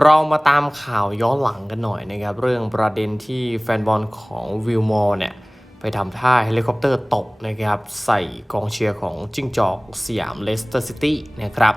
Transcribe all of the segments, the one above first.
เรามาตามข่าวย้อนหลังกันหน่อยนะครับ เรื่องประเด็นที่แฟนบอลของวิลมอร์เนี่ย ไปทำท่าเฮลิคอปเตอร์ตกนะครับ ใส่กองเชียร์ของจิ้งจอกสยามเลสเตอร์ซิตี้นะครับ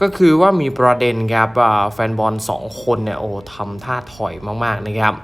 ก็คือว่ามีประเด็นครับแฟนบอล 2 คนเนี่ย โอ้ทำท่าถอยมาก ๆ นะครับ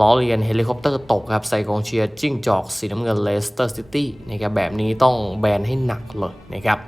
ล้อเลียนเฮลิคอปเตอร์ตกครับ ใส่กองเชียร์จิ้งจอกสีน้ำเงินเลสเตอร์ซิตี้นะครับแบบนี้ต้องแบนให้หนักเลยนะครับ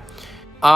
อ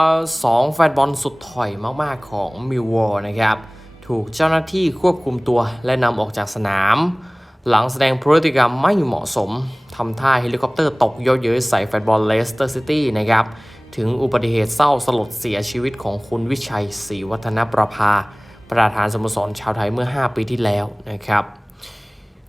สองแฟนบอลสุดถอยมาก ๆ ของมิววอร์นะครับ ถูกเจ้าหน้าที่ควบคุมตัวและนำออกจากสนาม หลังแสดงพฤติกรรมไม่เหมาะสมทำท่าเฮลิคอปเตอร์ตกเยอะเย้ยใส่แฟนบอลเลสเตอร์ซิตี้นะครับ ถึงอุบัติเหตุเศร้าสลดเสียชีวิตของคุณวิชัยศรีวัฒนประภา ประธานสโมสรชาวไทยเมื่อ 5 ปีที่แล้วนะครับ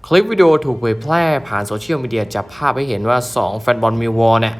คลิปวิดีโอถูกเผยแพร่ผ่านโซเชียลมีเดียจับภาพให้เห็นว่า 2 แฟนบอลมิววอร์เนี่ย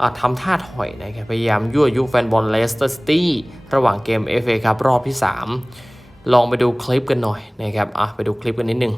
อะทำท่าถอยนะครับพยายามยั่วยุแฟนบอลเลสเตอร์ซิตี้ระหว่างเกม FA ครับรอบที่ 3 ลองไปดูคลิปกันหน่อยนะครับอะไปดูคลิปกันนิดนึง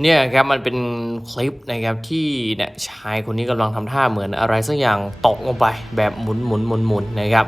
เนี่ยครับมันเป็นคลิปนะครับที่เนี่ยชายคนนี้กำลังทำท่าเหมือนอะไรสักอย่างตกลงไปแบบหมุนหมุนหมุนหมุนนะครับ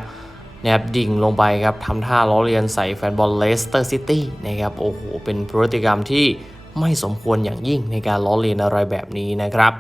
นะครับดิ่งลงไปครับทำท่าล้อเลียนใส่แฟนบอลเลสเตอร์ซิตี้นะครับโอ้โหเป็นพฤติกรรมที่ ไม่สมควรอย่างยิ่งในการล้อเลียนอะไรแบบนี้นะครับ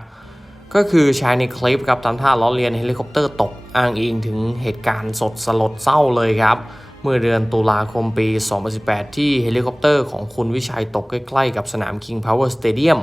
ก็คือชายในคลิปครับทำท่าล้อเลียนเฮลิคอปเตอร์ตกอ้างอิงถึงเหตุการณ์สดสลดเศร้าเลยครับเมื่อเดือนตุลาคมปี 2018 ที่เฮลิคอปเตอร์ของคุณวิชัยตกใกล้ๆกับสนาม King Power Stadium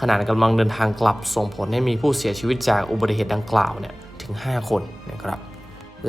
ขณะกำลังเดินทางกลับส่งผลให้มีผู้เสียชีวิตจากอุบัติเหตุดังกล่าวเนี่ยถึง 5 คนนะครับ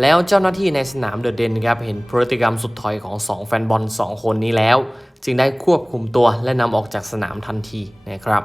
แล้วเจ้าหน้าที่ในสนามเดอะเดนครับเห็นพฤติกรรมสุดถอยของ 2 แฟนบอล 2 คนนี้แล้ว จึงได้ควบคุมตัวและนำออกจากสนามทันทีนะครับ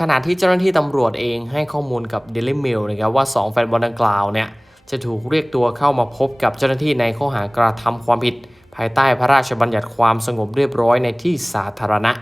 ขณะที่เจ้าหน้าที่ตำรวจเองให้ข้อมูลกับ Daily Mail นะครับว่า 2 แฟนบอลดังกล่าวเนี่ยจะถูกเรียกตัวเข้ามาพบกับเจ้าหน้าที่ในข้อหากระทำความผิด ภายใต้พระราชบัญญัติความสงบเรียบร้อยในที่สาธารณะ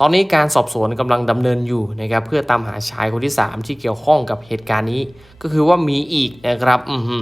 ตอนนี้การสอบสวนกำลังดำเนินอยู่นะครับเพื่อตามหาชายคนที่ 3 ที่เกี่ยวข้องกับเหตุการณ์นี้ ก็คือว่ามีอีกนะครับ อือหื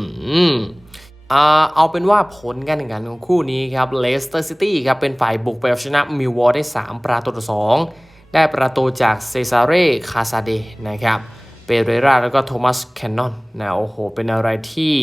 ออ่าเอาเป็นว่าผลการแข่งขันของคู่นี้ครับเลสเตอร์ซิตี้ครับเป็นฝ่ายบุกไปเอาชนะมิววอร์ได้ 3 ประตูต่อ2ได้ประตูจากเซซาเร่คาซาเดนะครับเปเรราแล้วก็โทมัสแคนนอนนะโอ้โห เป็นอะไรที่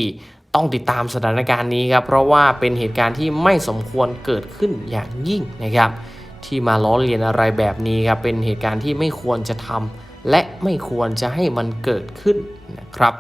ต้องติดตามสถานการณ์นี้ครับ เพราะว่าเป็นเหตุการณ์ที่ไม่สมควรเกิดขึ้นอย่างยิ่งนะครับ ที่มาล้อเลียนอะไรแบบนี้ครับเป็นเหตุการณ์ที่ไม่ควรจะทำและไม่ควรจะให้มันเกิดขึ้นนะครับ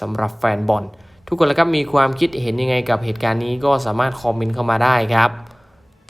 สำหรับแฟนบอลทุกคนแล้วครับมีความคิดเห็นยังไงกับเหตุการณ์นี้ก็สามารถคอมเมนต์เข้ามาได้ครับ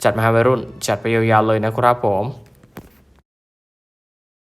จัดมาให้วัยรุ่น จัดไปยาวๆเลยนะครับผม